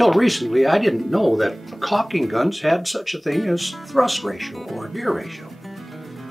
until recently, I didn't know that caulking guns had such a thing as thrust ratio or gear ratio.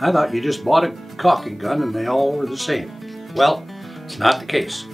I thought you just bought a caulking gun and they all were the same. Well, it's not the case.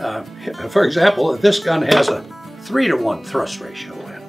Uh, for example, this gun has a 3 to 1 thrust ratio in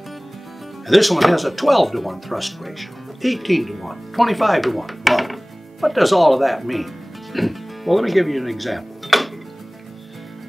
and this one has a 12 to 1 thrust ratio, 18 to 1, 25 to 1. Well, what does all of that mean? well, let me give you an example.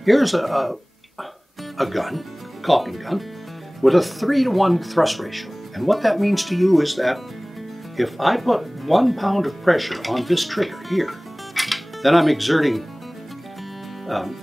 Here's a, a, a gun, caulking gun, with a 3 to 1 thrust ratio. And what that means to you is that if I put one pound of pressure on this trigger here, then I'm exerting um,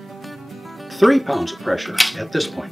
three pounds of pressure at this point.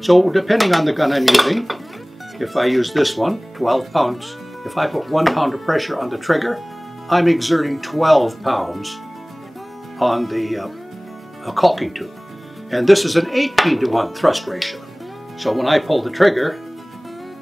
So depending on the gun I'm using, if I use this one, 12 pounds, if I put one pound of pressure on the trigger, I'm exerting 12 pounds on the uh, caulking tube. And this is an 18 to 1 thrust ratio. So when I pull the trigger,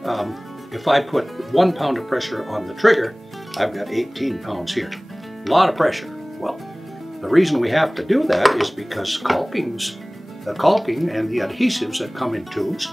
um, if I put one pound of pressure on the trigger, I've got 18 pounds here. A lot of pressure. Well, the reason we have to do that is because caulkings, the caulking and the adhesives that come in tubes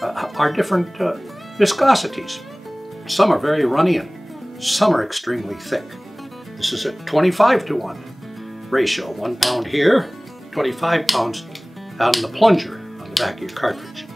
uh, are different uh, viscosities. Some are very runny and some are extremely thick. This is a 25 to 1 ratio. One pound here, 25 pounds out in the plunger on the back of your cartridge.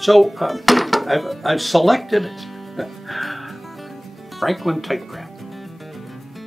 So um, I've, I've selected Franklin Tight Grab.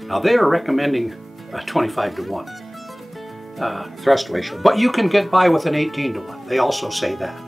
Now they are recommending a 25 to 1 uh, thrust ratio, but you can get by with an 18 to 1. They also say that.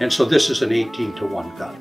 And so this is an 18 to 1 gun.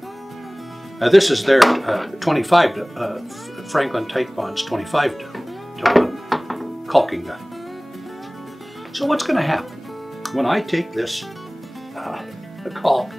This is their uh, 25 to, uh, Franklin Titebond's 25 to, to 1 caulking gun. So what's going to happen when I take this uh, caulk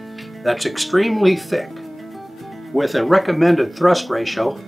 that's extremely thick with a recommended thrust ratio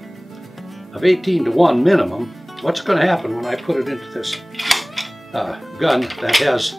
of 18 to 1 minimum, what's going to happen when I put it into this uh, gun that has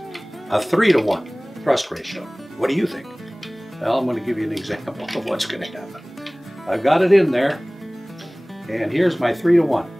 a 3 to 1 thrust ratio? What do you think? Well, I'm going to give you an example of what's going to happen. I've got it in there, and here's my 3 to 1.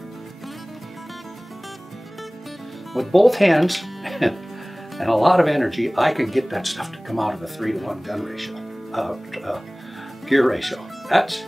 With both hands and a lot of energy, I can get that stuff to come out of a 3 to 1 gun ratio, uh, uh, gear ratio. That's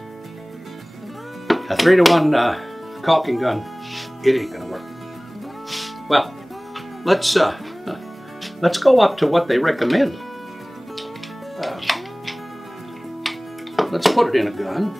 a 3 to 1 uh, caulking gun. It ain't to work. Well, let's, uh, let's go up to what they recommend. Uh, let's put it in a gun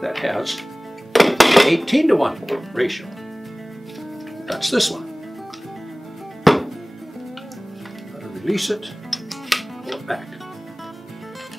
that has 18 to 1 ratio. That's this one. Release it, pull it back.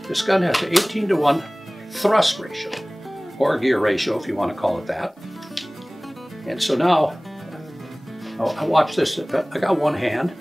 This gun has an 18 to 1 thrust ratio, or gear ratio if you want to call it that. And so now, oh, I watch this, I got one hand,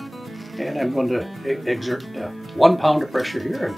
and I'm going to exert uh, one pound of pressure here, and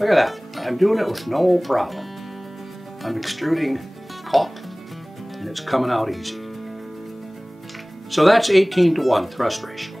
look at that. I'm doing it with no problem. I'm extruding caulk, and it's coming out easy. So that's 18 to 1 thrust ratio.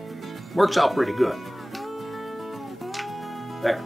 Works out pretty good. There.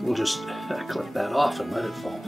We'll just clip that off and let it fall.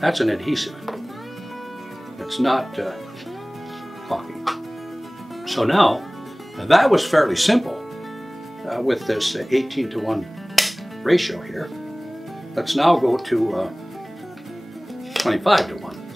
That's an adhesive. It's not uh, caulking. So now, now, that was fairly simple uh, with this 18 to 1 ratio here. Let's now go to uh, 25 to 1.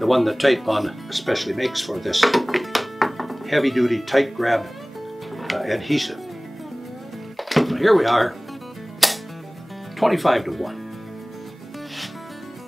The one that Titebond especially makes for this heavy duty tight grab uh, adhesive. Here we are, 25 to 1.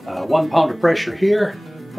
Uh, one pound of pressure here.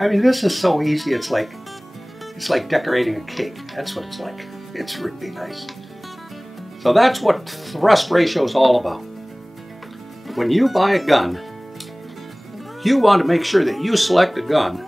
I mean, this is so easy, it's like it's like decorating a cake. That's what it's like. It's really nice. So that's what thrust ratio is all about. When you buy a gun, you want to make sure that you select a gun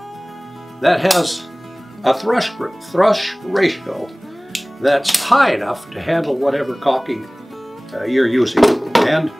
that has a thrust, thrust ratio that's high enough to handle whatever caulking uh, you're using. And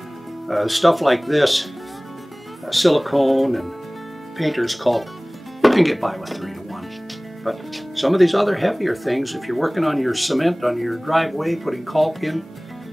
uh, stuff like this, uh, silicone and painter's caulk, you can get by with 3 to 1. But some of these other heavier things, if you're working on your cement on your driveway, putting caulk in,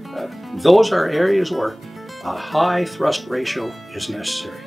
uh, those are areas where a high thrust ratio is necessary.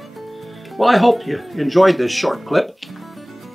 Well, I hope you enjoyed this short clip.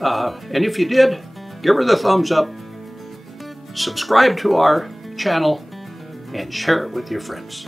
Uh, and if you did, give her the thumbs up, subscribe to our channel, and share it with your friends.